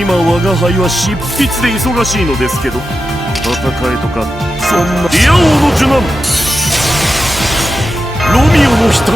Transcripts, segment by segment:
今我が輩は執筆で忙しいのですけど戦えとかそんなリア王の受難ロミオの悲嘆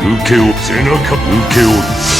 受けを背中。受けを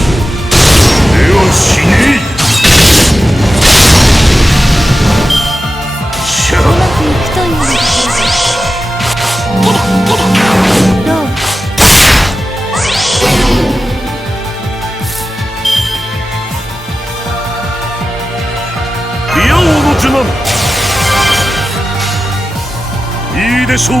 いいでしょう。い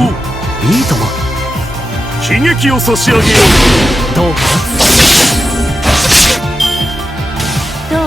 いとも。悲劇を差し上げよどうかどう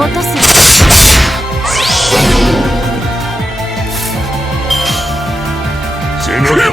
落とす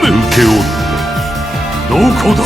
受けをどこだ？う悲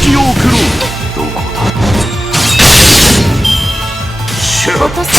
劇を送ろう。どこだ？シャ落とす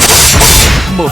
まだ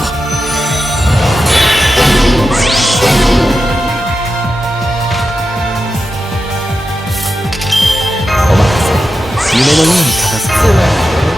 のように片付つまり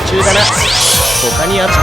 中だな他にあっちゃ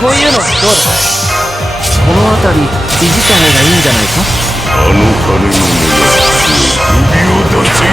こういうのはどうだ？この辺りいじった方がいいんじゃないか？あの金の目が首を出せ。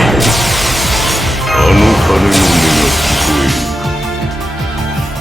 あの金の目が聞こえる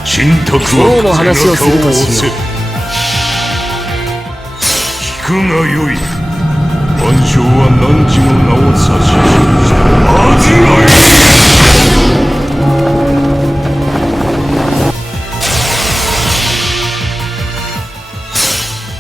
信託はの話をするとしよう聞くがよい。万象は汝の名を指し示した。味わい。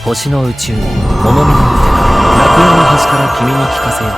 星の宇宙に物見の見て楽園の端から君に聞かせよう。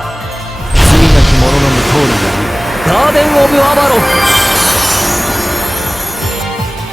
罪なき者の無通りがガーデン・オブ・アバロ。ン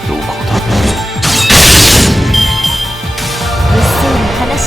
どこだ物騒な話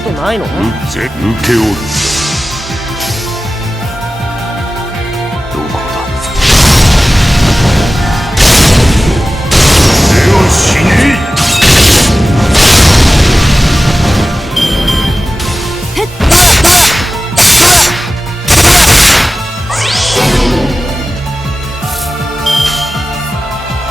ことないのうぜ受け負うどこだでは死ね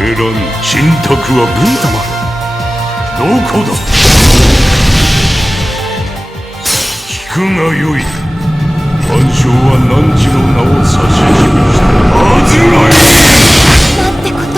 えらん信託はいいともどこだ。聞くがよい万象は汝の名を指し示したはずないなんてこと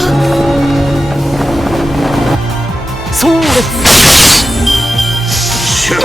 そうです。シャう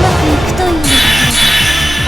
まくいくといいのです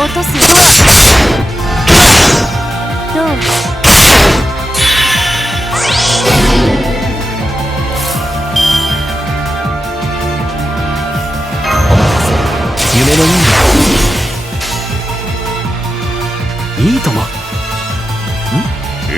落とすどう夢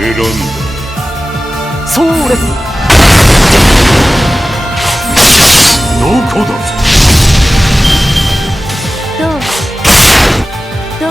選んだそうです。どこだどう？どう？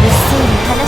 物騒な話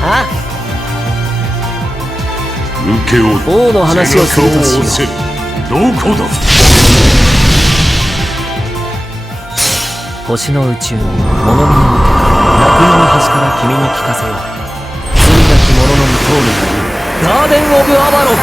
あ受けを王の話をするとしよう？どこだ星の宇宙に物見を見て楽園の端から君に聞かせよう。罪なき者の無通りがいるガーデン・オブ・アバロン。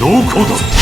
どこだ？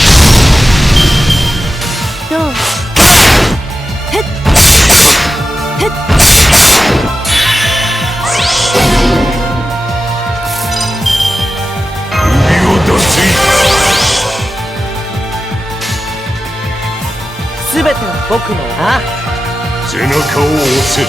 背中を押せ。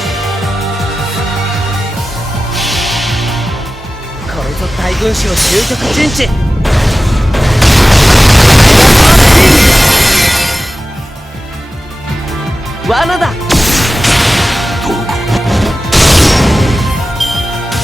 これぞ大軍師の究極陣地。罠だ。どこ？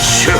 シャこ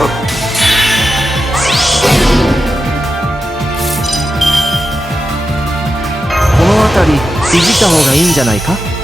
の辺りいじった方がいいんじゃないか？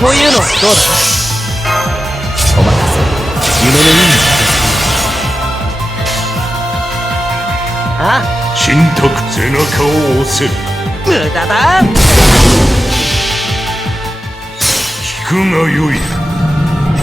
こういうのどうお任せ夢の意味だあ神託背中を押せ無駄だ。聞くがよい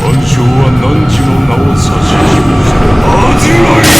万象は汝の名を指し示す味わい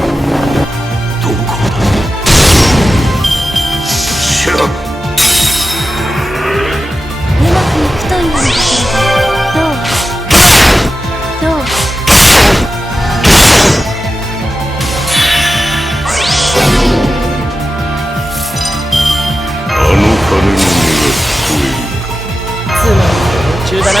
中だな。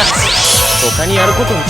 他にやることも。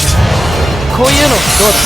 こういうのどうだ？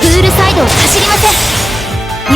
プールサイドを走りません。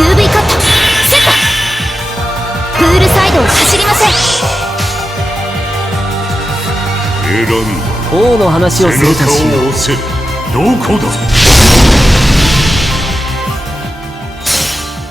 UV カット。セット。プールサイドを走りません。選んだ。王の話をするとしよ。背中を押せ。どこだ？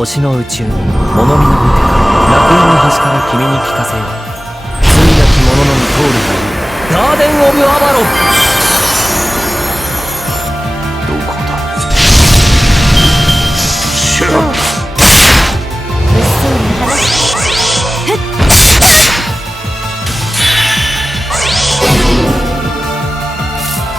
星の宇宙物見の見て楽園の端から君に聞かせよう。罪なき者のみ通るというガーデン・オブ・アバロン。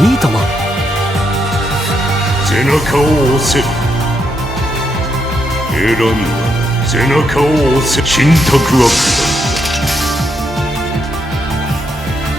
いいとも背中を押せ。選んだ背中を押せ。神託は下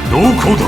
どこだ？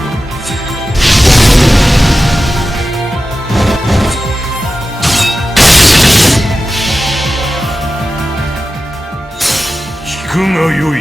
聞くがよい。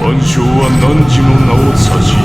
万象は汝の名を指し。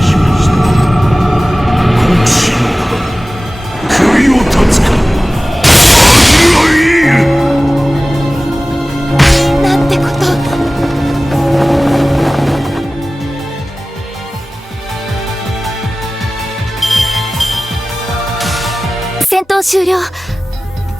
終了。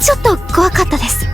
ちょっと怖かったです。